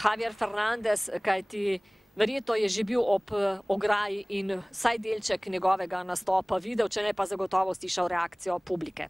Javier Fernandez, kaj ti verjetno je že bil ob ograji in saj delček njegovega nastopa videl, če ne pa zagotovo slišal reakcijo publike.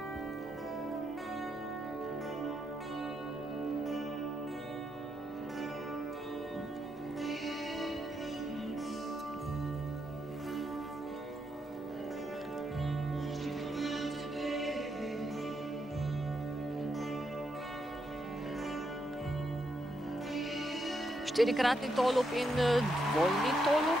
Štirikratni tolub in eh, dvojni tolub.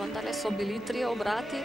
Vendarle so bili tri obrati.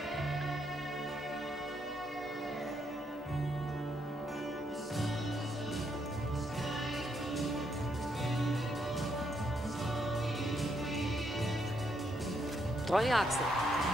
Trojni aksel.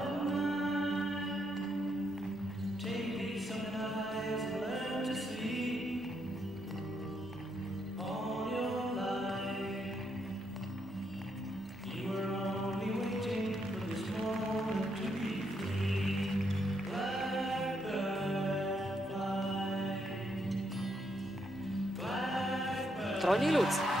Trojni Luc.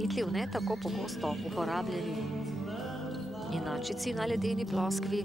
Bitli v ne tako pogosto uporabljeni inačici na ledeni ploskvi.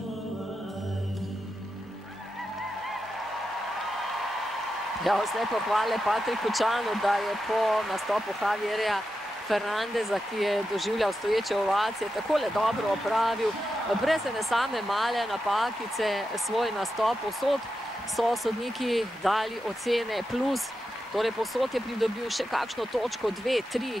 Ja, vse pohvale Patriku Čanu, da je po nastopu Javierja Fernandeza, ki je doživljal stoječe ovacije, takole dobro opravil, brez ene same male napakice, svoj nastop, posod so sodniki dali ocene plus, torej posod je pridobil še kakšno točko, dve, tri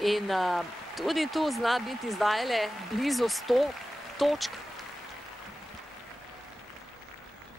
in tudi tu zna biti zdajle blizu sto točk.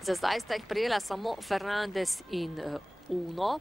Za zdaj sta jih prijela samo Fernandez in Uno.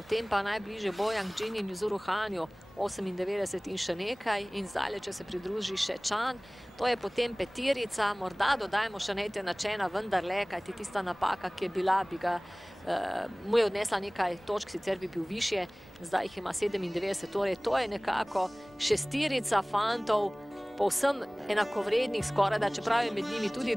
Potem pa najbližje Bojan Gdžin in Juzuru Hanju, 98 in še nekaj. In zdaj, če se pridruži še Čan, to je potem petirica. Morda dodajmo še nekaj načena, vendar le, kajti tista napaka, ki je bila, bi ga, eh, mu je odnesla nekaj točk, sicer bi bil višje, zdaj jih ima 97. Torej, to je nekako šestirica fantov, povsem enakovrednih skoraj, da čeprav je med njimi tudi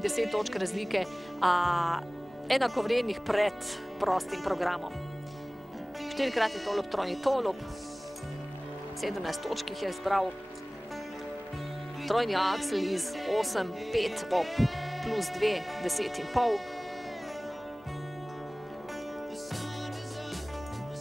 10 točk razlike, a enakovrednih pred prostim programom štirikratni tolop, trojni tolop, 17 točk jih je izbral, trojni aksel iz 8, 5 op, plus 2, 10 in pol.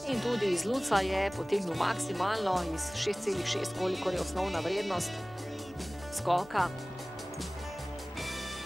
In tudi iz Luca je potegnil maksimalno iz 6,6, kolikor je osnovna vrednost skoka,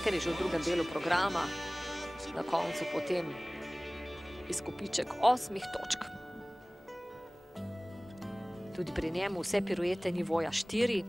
ker je že v drugem delu programa, na koncu potem izkupiček osmih točk tudi pri njemu vse piruete nivoja štiri.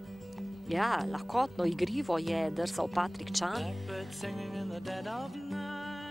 Ja, lahkotno, igrivo je drsal Patrik Čan.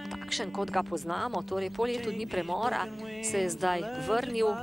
Takšen, kot ga poznamo, torej po letu dni premora, se je zdaj vrnil.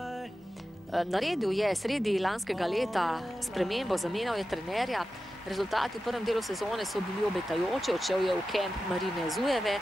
Naredil je sredi lanskega leta spremembo, zamenjal je trenerja, Rezultati v prvem delu sezone so bili obetajoči, odšel je v kemp Marine Zujeve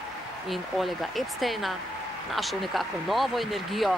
in Olega Epsteina, našel nekako novo energijo,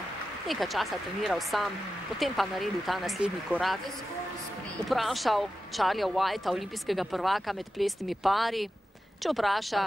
nekaj časa treniral sam, potem pa naredil ta naslednji korak. Vprašal Charlie'a Whitea, olimpijskega prvaka med plesnimi pari, če vpraša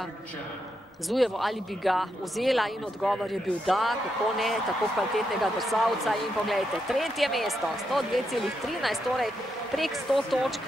Zujevo, ali bi ga vzela in odgovor je bil da, kako ne, tako kvalitetnega drsalca in pogledajte, tretje mesto, 102,13, torej prek 100 točk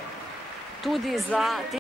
tudi za te